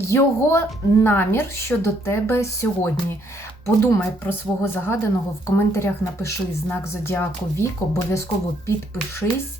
Його намір щодо тебе сьогодні. Подумай про свого загаданого, в коментарях напиши знак зодіаку вік, обов'язково підпишись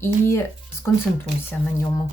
і сконцентруйся на ньому.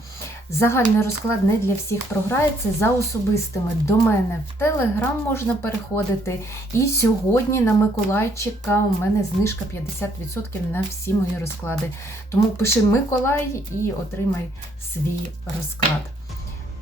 Загальний розклад не для всіх програється. За особистими до мене в Телеграм можна переходити. І сьогодні на Миколайчика у мене знижка 50% на всі мої розклади. Тому пиши Миколай і отримай свій розклад.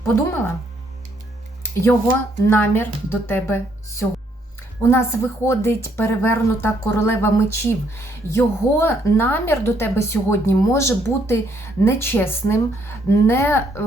Подумала? Його намір до тебе сьогодні. У нас виходить перевернута королева мечів. Його намір до тебе сьогодні може бути нечесним, не е,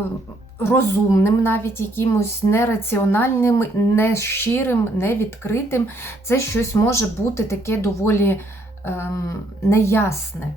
навіть якимось нераціональним, не щирим, не відкритим. Це щось може бути таке доволі ем, неясне.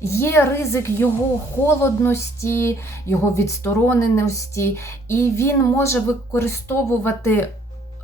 Є ризик його холодності, його відстороненості, і він може використовувати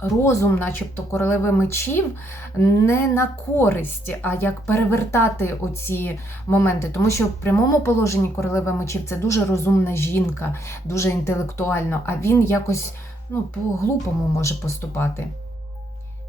розум, начебто королеви мечів, не на користь, а як перевертати оці моменти. Тому що в прямому положенні королеви мечів це дуже розумна жінка, дуже інтелектуально, а він якось ну, по-глупому може поступати.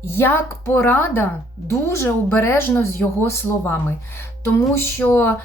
Як порада, дуже обережно з його словами, тому що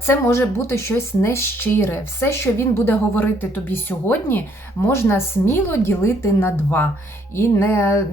це може бути щось нещире. Все, що він буде говорити тобі сьогодні, можна сміло ділити на два і не,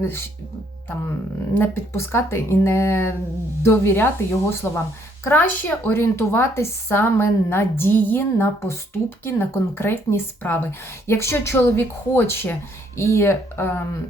там, не підпускати і не довіряти його словам. Краще орієнтуватись саме на дії, на поступки, на конкретні справи. Якщо чоловік хоче і ем,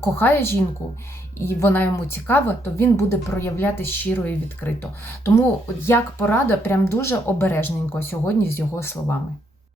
кохає жінку, і вона йому цікава, то він буде проявляти щиро і відкрито. Тому як порада, прям дуже обережненько сьогодні з його словами.